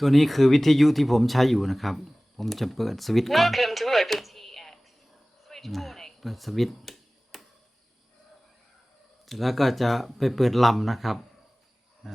ตัวนี้คือวิทยุที่ผมใช้อยู่นะครับ ผมจะเปิดสวิตช์ก่อน Welcome to OpenTX. Switch warning. เปิดสวิตช์เสร็จแล้วก็จะไปเปิดลำนะครับอ่า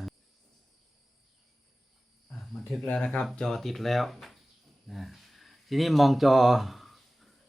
อ่าบันทึกแล้วนะครับ จอติดแล้วนะทีนี้มองจอ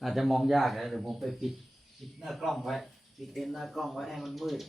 อาจจะมองยากนะเดี๋ยวผมไปปิดปิดหน้ากล้องไว้ ปิดเลนส์หน้ากล้องไว้ให้มันมืด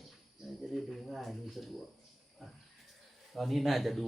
จะได้ดูง่ายดูสะดวกอะ ตอนนี้น่าจะดู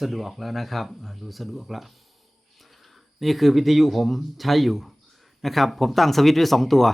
สะดวกแล้วนะครับดูสะดวกแล้วนี่คือวิทยุผมใช้อยู่นะครับ ผมตั้งสวิตช์ไว้สองตัว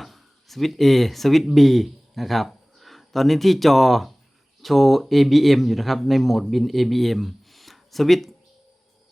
สวิตช์ A สวิตช์ B นะครับ ตอนนี้ที่จอโชว์ ABM อยู่นะครับ ในโหมดบิน ABM สวิตช์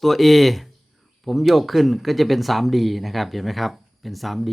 ตัว A ผมโยกขึ้นก็จะเป็น 3D นะครับ เห็นไหมครับ เป็น 3D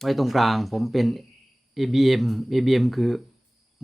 ไว้ตรงกลางผมเป็น ABM ABM คือ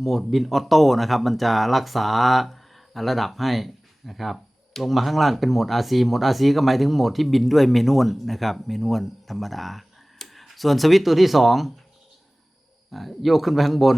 โหมดบินออโต้นะครับ มันจะรักษา ระดับให้นะครับ ลงมาข้างล่างเป็นโหมด RC โหมด RC ก็หมายถึงโหมดที่บินด้วยเมนวลนะครับ เมนวลธรรมดา ส่วนสวิตตัวที่สองโยกขึ้นไปข้างบน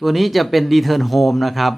ตัวนี้จะเป็น Return Home นะครับ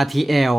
RTL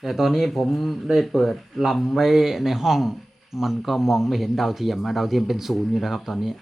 แต่ตอนนี้ผมได้เปิดลำไว้ในห้องมันก็มองไม่เห็นดาวเทียมนะดาวเทียมเป็นศูนย์อยู่นะครับตอนนี้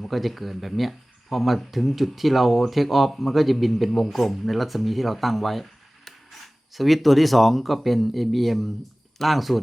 มันก็จะเกิดแบบเนี้ย พอมาถึงจุดที่เราเทคออฟมันก็จะบินเป็นวงกลมในรัศมีที่เราตั้งไว้ สวิตตัวที่สองก็เป็น ABM ล่างสุด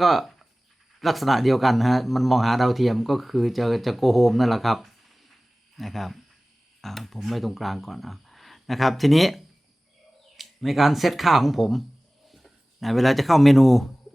ก็ลักษณะเดียวกันฮะ มันมองหาดาวเทียมก็คือจะจะโกโฮมนั่นแหละครับนะครับอ่าผมไว้ตรงกลางก่อนอะนะครับ ทีนี้ในการเซตค่าของผมนะเวลาจะเข้าเมนู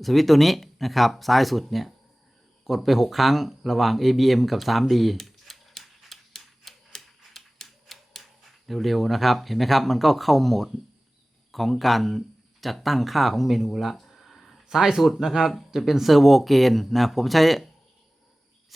สวิตตัวนี้นะครับ ซ้ายสุดเนี่ย กดไป 6 ครั้งระหว่าง ABM กับ 3D เร็วๆนะครับ เห็นไหมครับ มันก็เข้าโหมดของการจัดตั้งค่าของเมนูละ ซ้ายสุดนะครับจะเป็นเซอร์โวเกนนะ ผมใช้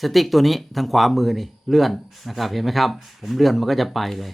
สติ๊กตัวนี้ทางขวามือนี่เลื่อนนะครับ เห็นไหมครับ ผมเลื่อนมันก็จะไปเลย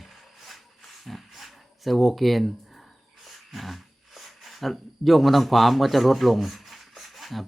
เซอร์โวเกนโยกมาทางขวามันก็จะลดลง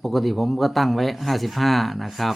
ปกติผมก็ตั้งไว้ห้าสิบห้านะครับ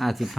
ห้าสิบ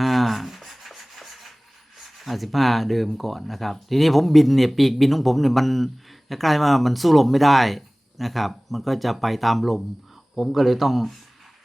ห้าสิบห้าเดิมก่อนนะครับ ทีนี้ผมบินเนี่ยปีกบินของผมเนี่ยมันใกล้ๆว่ามันสู้ลมไม่ได้นะครับ มันก็จะไปตามลม ผมก็เลยต้อง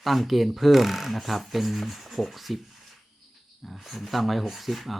ตั้งเกณฑ์เพิ่มนะครับ เป็น60อ่าผมตั้งไว้60อะ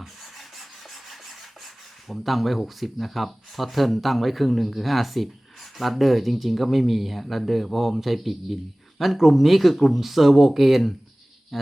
ผมตั้งไว้60นะครับทอทเทิลตั้งไว้ครึ่งหนึ่งคือ50ลัดเดอร์จริง ๆ ก็ไม่มีฮะลัดเดอร์เพราะผมใช้ปีกบินงั้นกลุ่มนี้คือกลุ่มเซอร์โวเกน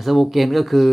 เซอร์โวเกนก็คือ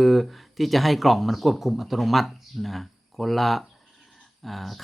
ที่จะให้กล่องมันควบคุมอัตโนมัตินะ คนละ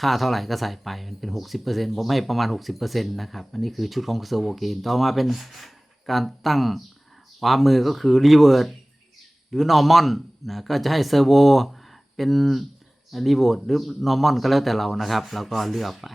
ค่าเท่าไหร่ก็ใส่ไปมันเป็น 60%ผมให้ประมาณ 60%นะครับ อันนี้คือชุดของเซอร์โวเกนต่อมาเป็นการตั้งขวามือก็คือรีเวิร์ดหรือ normal นะก็จะให้เซอร์โวเป็นรีเวิร์ดหรือ normal ก็แล้วแต่เรานะครับ เราก็เลือกไป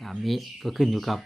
ตามนี้ก็ขึ้นอยู่กับ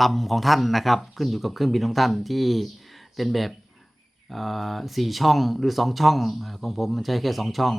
ลำของท่านนะครับ ขึ้นอยู่กับเครื่องบินของท่านที่เป็นแบบสี่ช่องหรือสองช่องของผมมันใช้แค่สองช่อง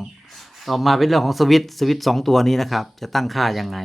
ต่อมาเป็นเรื่องของสวิตช์สวิตช์สองตัวนี้นะครับ จะตั้งค่ายังไง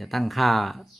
จะตั้งค่า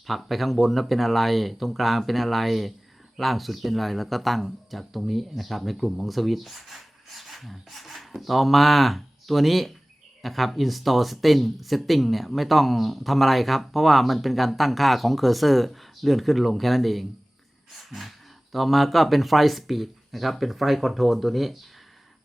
ผักไปข้างบนแล้วเป็นอะไร ตรงกลางเป็นอะไร ล่างสุดเป็นอะไร แล้วก็ตั้งจากตรงนี้นะครับ ในกลุ่มของสวิตต่อมาตัวนี้นะครับ install setting setting เนี่ยไม่ต้องทำอะไรครับ เพราะว่ามันเป็นการตั้งค่าของเคอร์เซอร์เลื่อนขึ้นลงแค่นั้นเอง ต่อมาก็เป็น flight speed นะครับ เป็น flight control ตัวนี้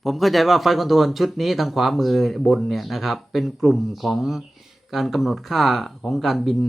ผมเข้าใจว่าไฟคอนโทรลชุดนี้ทางขวามือบนเนี่ยนะครับเป็นกลุ่มของการกำหนดค่าของการบิน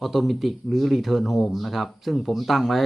ออโตเมติกหรือรีเทิร์นโฮมนะครับซึ่งผมตั้งไว้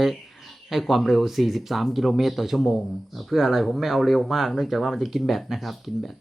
ให้ความเร็ว 43 กิโลเมตรต่อชั่วโมง เพื่ออะไรผมไม่เอาเร็วมาก เนื่องจากว่ามันจะกินแบตนะครับ กินแบต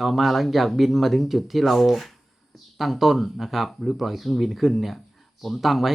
ต่อมาหลังจากบินมาถึงจุดที่เราตั้งต้นนะครับ หรือปล่อยเครื่องบินขึ้นเนี่ย ผมตั้งไว้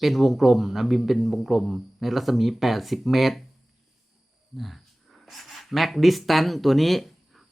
เป็นวงกลมนะ บินเป็นวงกลมในรัศมี 80 เมตรนะ Max Distance ตัวนี้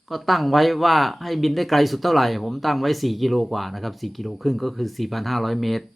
ก็ตั้งไว้ว่าให้บินได้ไกลสุดเท่าไหร่ ผมตั้งไว้ 4 กิโลกว่านะครับ 4 กิโลครึ่งก็คือ 4,500 เมตร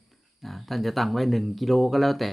นะท่านจะตั้งไว้ 1 กิโลก็แล้วแต่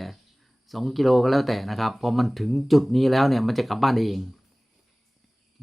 2 กิโลก็แล้วแต่นะครับ พอมันถึงจุดนี้แล้วเนี่ย มันจะกลับบ้านเอง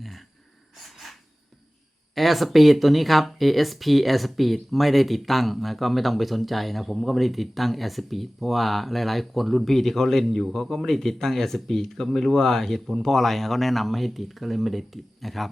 นะ Air Speed ตัวนี้ครับ ASP Air Speed ไม่ได้ติดตั้งนะก็ไม่ต้องไปสนใจนะผมก็ไม่ได้ติดตั้ง Air Speed เพราะว่าหลายๆ คนรุ่นพี่ที่เขาเล่นอยู่เขาก็ไม่ได้ติดตั้ง Air Speed ก็ไม่รู้ว่าเหตุผลเพราะอะไรนะเขาแนะนำไม่ให้ติดก็เลยไม่ได้ติดนะครับ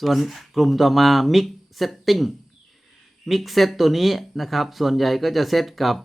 ส่วนกลุ่มต่อมา Mix Setting Mix Set ตัวนี้นะครับ ส่วนใหญ่ก็จะเซตกับ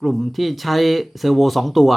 กลุ่มที่ใช้เซอร์โวสองตัว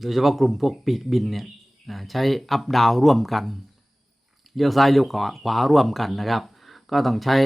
โดยเฉพาะกลุ่มพวกปีกบินเนี่ยใช้อัพดาวร่วมกัน เลี้ยวซ้ายเลี้ยวขวาขวาร่วมกันนะครับ ก็ต้องใช้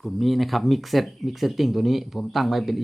กลุ่มนี้นะครับ mix set mix setting ตัวนี้ผมตั้งไว้เป็น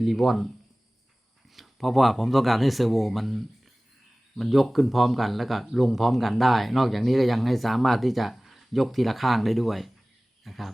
11เพราะว่าผมต้องการให้เซอร์โวมันมันยกขึ้นพร้อมกันแล้วก็ลงพร้อมกันได้ นอกจากนี้ก็ยังให้สามารถที่จะยกทีละข้างได้ด้วยนะครับ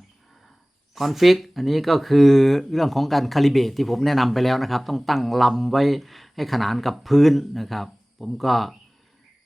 คอนฟิกอันนี้ก็คือเรื่องของการคาลิเบตที่ผมแนะนำไปแล้วนะครับ ต้องตั้งลำไว้ให้ขนานกับพื้นนะครับ ผมก็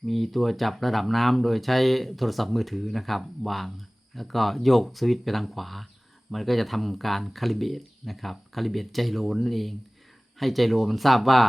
มีตัวจับระดับน้ำโดยใช้โทรศัพท์มือถือนะครับ วาง แล้วก็โยกสวิตช์ไปทางขวา มันก็จะทำการคาลิเบตนะครับคาลิเบตใจโลนั่นเอง ให้ใจโลมันทราบว่า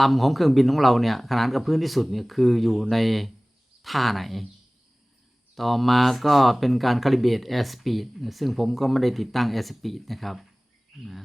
ลำของเครื่องบินของเราเนี่ยขนานกับพื้นที่สุดเนี่ยคืออยู่ในท่าไหน ต่อมาก็เป็นการคาลิเบตแอร์สปีดซึ่งผมก็ไม่ได้ติดตั้งแอร์สปีดนะครับนะ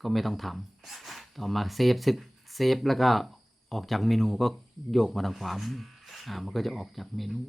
ก็ไม่ต้องทำต่อมาเซฟเซฟแล้วก็ ออกจากเมนูก็โยกมาทางขวามอ่ามันก็จะออกจากเมนู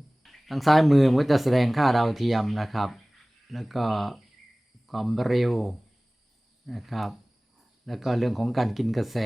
ทางซ้ายมือมันก็จะแสดงค่าดาวเทียมนะครับ แล้วก็ความเร็วนะครับ แล้วก็เรื่องของการกินกระแส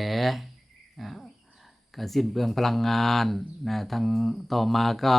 การสิ้นเปลืองพลังงานนะทางต่อมาก็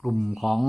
กลุ่มของ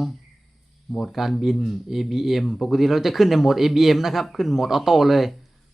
โหมดการบิน ABM ปกติเราจะขึ้นในโหมด ABM นะครับ ขึ้นโหมดออโต้เลย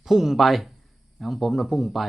พุ่งไปของผมนะพุ่งไป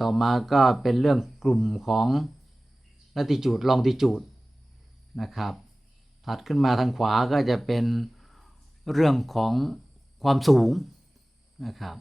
ต่อมาก็เป็นเรื่องกลุ่มของ latitude longitude นะครับ ถัดขึ้นมาทางขวาก็จะเป็นเรื่องของความสูงนะครับ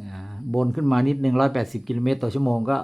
นะบนขึ้นมานิดหนึ่ง180 กิโลเมตรต่อชั่วโมงก็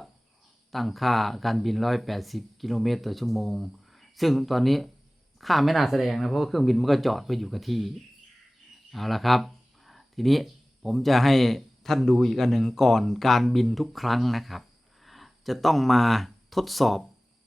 ตั้งค่าการบิน 180 กิโลเมตรต่อชั่วโมง ซึ่งตอนนี้ค่าไม่น่าแสดงนะ เพราะว่าเครื่องบินมันก็จอดไปอยู่กับที่ เอาละครับ ทีนี้ผมจะให้ ท่านดูอีกอันหนึ่งก่อนการบินทุกครั้งนะครับ จะต้องมาทดสอบ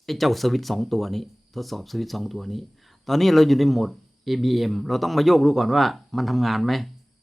ไอ้เจ้าสวิตสองตัวนี้ ทดสอบสวิตสองตัวนี้ ตอนนี้เราอยู่ในโหมด ABM เราต้องมาโยกดูก่อนว่ามันทำงานไหม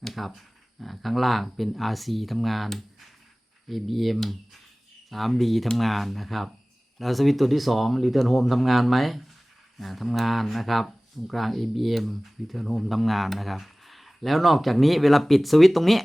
นะครับข้างล่างเป็น RC ทำงาน ABM 3D ทำงานนะครับ แล้วสวิตตัวที่ 2 Return Home ทำงานไหมทำงานนะครับ ตรงกลาง ABM Return Home ทำงานนะครับ แล้วนอกจากนี้เวลาปิดสวิตตรงนี้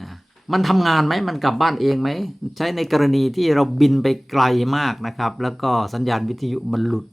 นะมันทำงานไหมมันกลับบ้านเองไหม ใช้ในกรณีที่เราบินไปไกลมากนะครับ แล้วก็สัญญาณวิทยุมันหลุด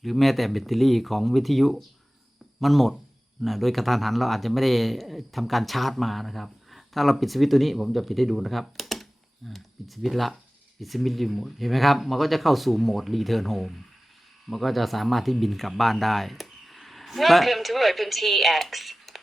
หรือแม้แต่แบตเตอรี่ของวิทยุมันหมดนะโดยกระทันหันเราอาจจะไม่ได้ทำการชาร์จมานะครับ ถ้าเราปิดสวิตช์ตัวนี้ผมจะปิดให้ดูนะครับปิดสวิตช์ละปิดสวิตช์รีโมทเห็นไหมครับ มันก็จะเข้าสู่โหมด Return Home มันก็จะสามารถที่บินกลับบ้านได้ Welcome to OpenTX.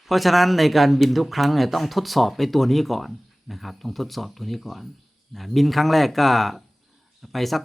เพราะฉะนั้นในการบินทุกครั้งเนี่ยต้องทดสอบไอ้ตัวนี้ก่อนนะครับ ต้องทดสอบตัวนี้ก่อนนะบินครั้งแรกก็ไปสัก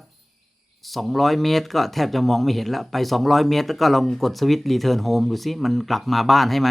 200 เมตร ก็แทบจะมองไม่เห็นแล้วไป 200 เมตร แล้วก็ลองกดสวิตช์รีเทิร์นโฮมดูซิมันกลับมาบ้านให้ไหม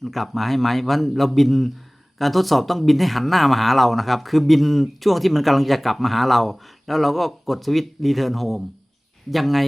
มันกลับมาให้ไหมเพราะฉะนั้นเราบินการทดสอบต้องบินให้หันหน้ามาหาเรานะครับ คือบินช่วงที่มันกำลังจะกลับมาหาเรา แล้วเราก็กดสวิตช์รีเทิร์นโฮมยังไง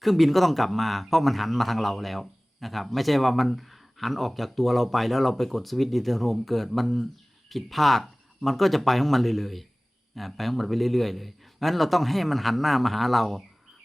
เครื่องบินก็ต้องกลับมา เพราะมันหันมาทางเราแล้วนะครับ ไม่ใช่ว่ามัน หันออกจากตัวเราไปแล้วเราไปกดสวิตช์รีเทิร์โฮมเกิดมันผิดพลาด มันก็จะไปของมันเลยเลยๆไปของมันไปเรื่อยๆเลยเพราะฉะนั้นเราต้องให้มันหันหน้ามาหาเรา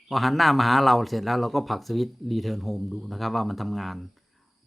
พอหันหน้ามาหาเราเสร็จแล้วเราก็ผลักสวิตช์รีเทิร์นโฮมดูนะครับ ว่ามันทำงาน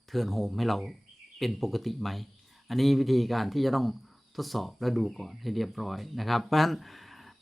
เทิร์นโฮมให้เราเป็นปกติไหม อันนี้วิธีการที่จะต้องทดสอบและดูก่อนให้เรียบร้อยนะครับ เพราะฉะนั้น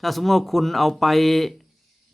ถ้าสมมติว่าคุณเอาไป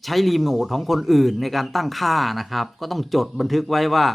ใช้รีโมทของคนอื่นในการตั้งค่านะครับ ก็ต้องจดบันทึกไว้ว่า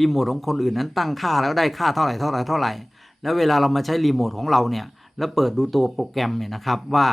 รีโมทของคนอื่นนั้นตั้งค่าแล้วได้ค่าเท่าไหร่เท่าไหร่เท่าไหร่ แล้วเวลาเรามาใช้รีโมทของเราเนี่ยแล้วเปิดดูตัวโปรแกรมเนี่ยนะครับว่า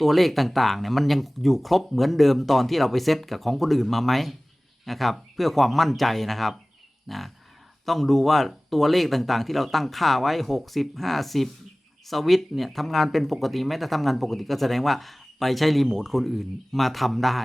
ตัวเลขต่างๆเนี่ยมันยังอยู่ครบเหมือนเดิมตอนที่เราไปเซตกับของคนอื่นมาไหมนะครับเพื่อความมั่นใจนะครับนะต้องดูว่าตัวเลขต่างๆ ที่เราตั้งค่าไว้ 60 50 สวิตเนี่ยทำงานเป็นปกติไหมถ้าทำงานปกติก็แสดงว่าไปใช้รีโมทคนอื่นมาทำได้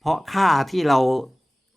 เพราะค่าที่เรา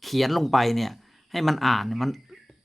เขียนลงไปเนี่ย ให้มันอ่านเนี่ยมัน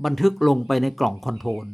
บันทึกลงไปในกล่องคอนโทรล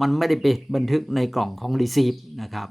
มันไม่ได้ไปบันทึกในกล่องของรีซีฟนะครับ